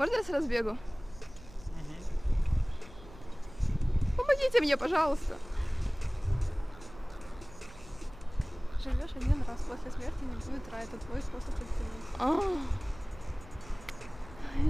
Можно я с разбегу? Помогите мне, пожалуйста. Живешь один раз, после смерти не будет рая, это твой способ исцеления. А.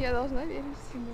Я должна верить в себя.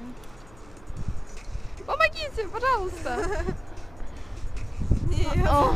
Помогите, пожалуйста. Нет. О,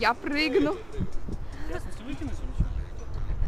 я прыгну. Я, в смысле, выкинуть или что?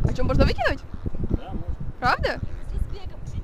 А что, можно выкинуть? Да, можно. Правда? С разбегом лети,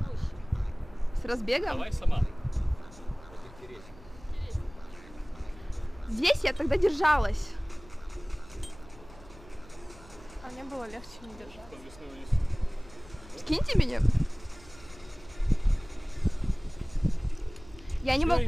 проще. С разбегом? Давай сама. Здесь я тогда держалась. А мне было легче не держать. Повесной вниз. Скиньте меня. Я не могу.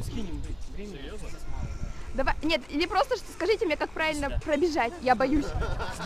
Давай. Нет, или просто что- скажите мне, как правильно Сюда. пробежать. Я боюсь.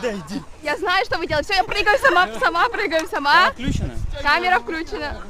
Да, иди. Я знаю, что вы делаете. Все, я прыгаю сама, сама прыгаю сама. Отключено? Камера включена.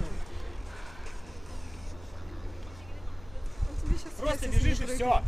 просто бежишь и все.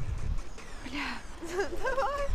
Бля. Давай.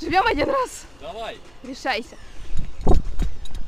Живем один раз. Давай. Решайся.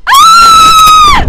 А!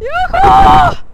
Юху!